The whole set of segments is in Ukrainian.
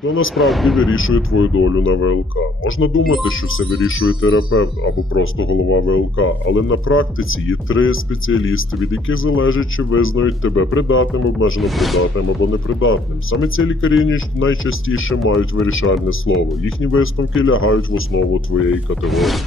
Хто насправді вирішує твою долю на ВЛК? Можна думати, що все вирішує терапевт або просто голова ВЛК, але на практиці є три спеціалісти, від яких залежить, чи визнають тебе придатним, обмежено придатним або непридатним. Саме ці лікарі найчастіше мають вирішальне слово. Їхні висновки лягають в основу твоєї категорії.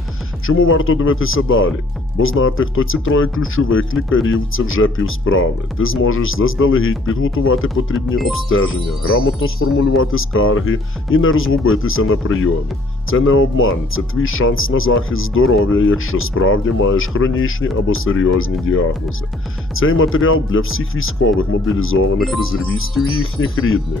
Чому варто дивитися далі? Бо знати, хто ці троє ключових лікарів, це вже півсправи. Ти зможеш заздалегідь підготувати потрібні обстеження, грамотно сформулювати скарги і не розгубитися на прийомі. Це не обман, це твій шанс на захист здоров'я, якщо справді маєш хронічні або серйозні діагнози. Цей матеріал для всіх військових мобілізованих резервістів і їхніх рідних.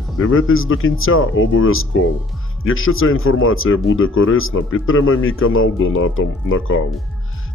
Дивитись до кінця обов'язково. Якщо ця інформація буде корисна, підтримай мій канал донатом на каву.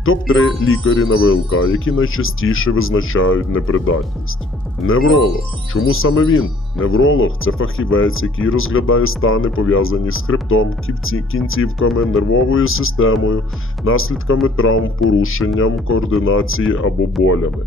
Топ-3 лікарі на ВЛК, які найчастіше визначають непридатність. Невролог. Чому саме він? Невролог це фахівець, який розглядає стани, пов'язані з хребтом, ківці, кінцівками, нервовою системою, наслідками травм, порушенням координації або болями.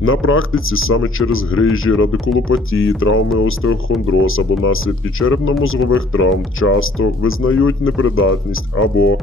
На практиці саме через грижі, радикулопатії, травми остеохондроз або наслідки черепно-мозгових травм часто визнають непридатність або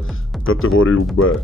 категорію Б.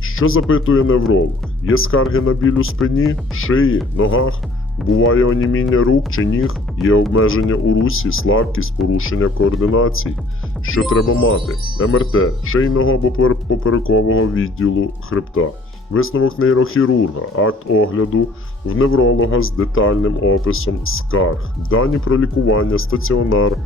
Що запитує невролог? Є скарги на біль у спині, шиї, ногах? Буває оніміння рук чи ніг, є обмеження у русі, слабкість, порушення координації. Що треба мати? МРТ шийного або поперекового відділу хребта. Висновок нейрохірурга, акт огляду в невролога з детальним описом скарг, дані про лікування, стаціонар,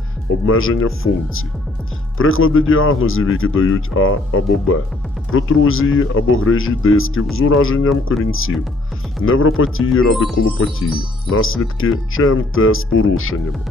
обмеження функцій. Приклади діагнозів, які дають А або Б, протрузії або грижі дисків з ураженням корінців, невропатії, радикулопатії, наслідки ЧМТ з порушеннями.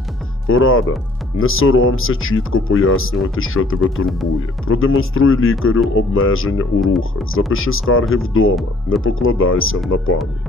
Порада. Не соромся чітко пояснювати, що тебе турбує. Продемонструй лікарю обмеження у рухах, запиши скарги вдома, не покладайся на пам'ять.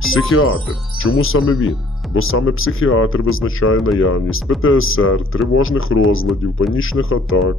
Психіатр. Чому саме він? Бо саме психіатр визначає наявність ПТСР, тривожних розладів, панічних атак,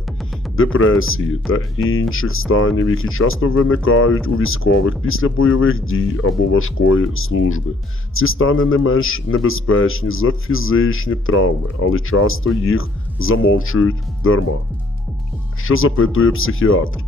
депресії та інших станів, які часто виникають у військових після бойових дій або важкої служби. Ці стани не менш небезпечні за фізичні травми, але часто їх замовчують дарма. Що запитує психіатр?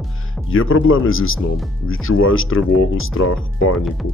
Є проблеми зі сном, відчуваєш тривогу, страх, паніку,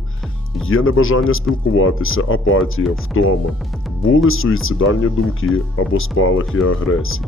є небажання спілкуватися, апатія, втома, були суїцидальні думки або спалахи агресії.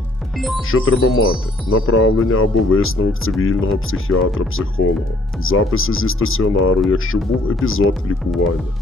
Що треба мати? Направлення або висновок цивільного психіатра-психолога, записи зі стаціонару, якщо був епізод лікування,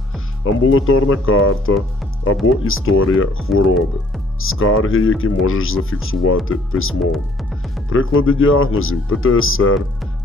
амбулаторна карта або історія хвороби, скарги, які можеш зафіксувати письмово. Приклади діагнозів ПТСР,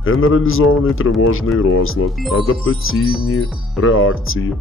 генералізований тривожний розлад, адаптаційні реакції,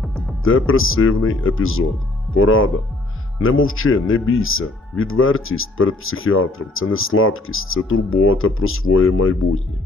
депресивний епізод. Порада. Не мовчи, не бійся. Відвертість перед психіатром це не слабкість, це турбота про своє майбутнє.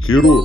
Хірург,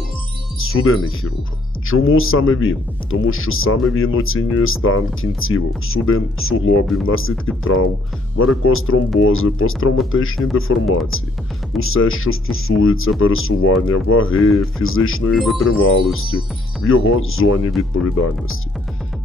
судинний хірург. Чому саме він? Тому що саме він оцінює стан кінцівок, судин, суглобів, наслідки травм, варикоз тромбози, посттравматичні деформації, усе, що стосується пересування ваги, фізичної витривалості в його зоні відповідальності.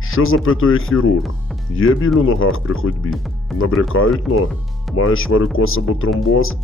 Що запитує хірург? Є біль у ногах при ходьбі? Набрякають ноги? Маєш варикоз або тромбоз?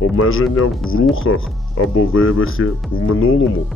Обмеження в рухах або вивихи в минулому?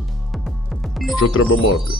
Що треба мати?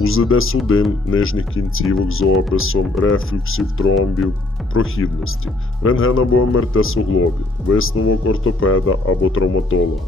УЗД судин нижніх кінцівок з описом, рефлюксів, тромбів, прохідності, рентген або МРТ суглобів, висновок ортопеда або травматолога,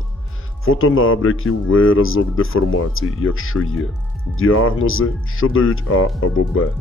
фотонабряків, виразок, деформацій, якщо є, діагнози, що дають А або Б.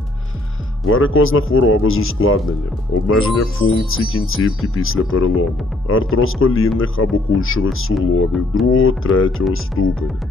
Варикозна хвороба з ускладненням, обмеження функцій кінцівки після перелому, артроз колінних або кульшових суглобів 2-3 ступеня.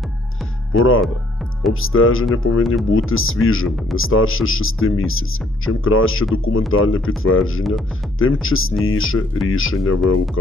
Порада. Обстеження повинні бути свіжими, не старше 6 місяців. Чим краще документальне підтвердження, тим чесніше рішення ВЛК.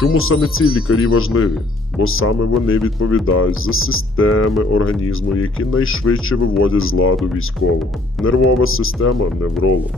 Чому саме ці лікарі важливі? Бо саме вони відповідають за системи організму, які найшвидше виводять з ладу військового. Нервова система невролог,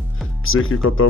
психіка та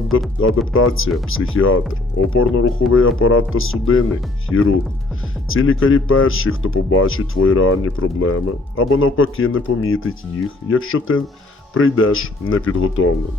адаптація психіатр, опорно-руховий апарат та судини хірург. Ці лікарі перші, хто побачить твої реальні проблеми, або навпаки не помітить їх, якщо ти прийдеш непідготовлений.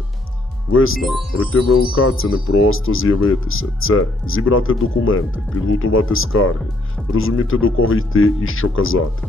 Висновок пройти ВЛК це не просто з'явитися, це зібрати документи, підготувати скарги, розуміти до кого йти і що казати.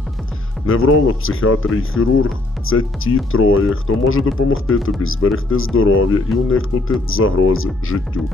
Невролог, психіатр і хірург це ті троє, хто може допомогти тобі зберегти здоров'я і уникнути загрози життю.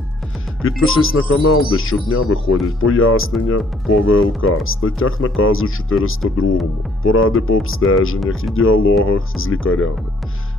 Підпишись на канал, де щодня виходять пояснення по ВЛК, статтях наказу 402, поради по обстеженнях і діалогах з лікарями.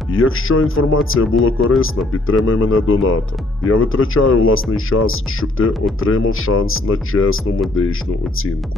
Якщо інформація була корисна, підтримай мене донатом. Я витрачаю власний час, щоб ти отримав шанс на чесну медичну оцінку.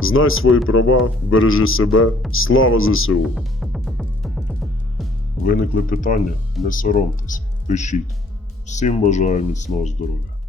Знай свої права, бережи себе, слава ЗСУ! Виникли питання? Не соромтесь, пишіть. Всім бажаю міцного здоров'я.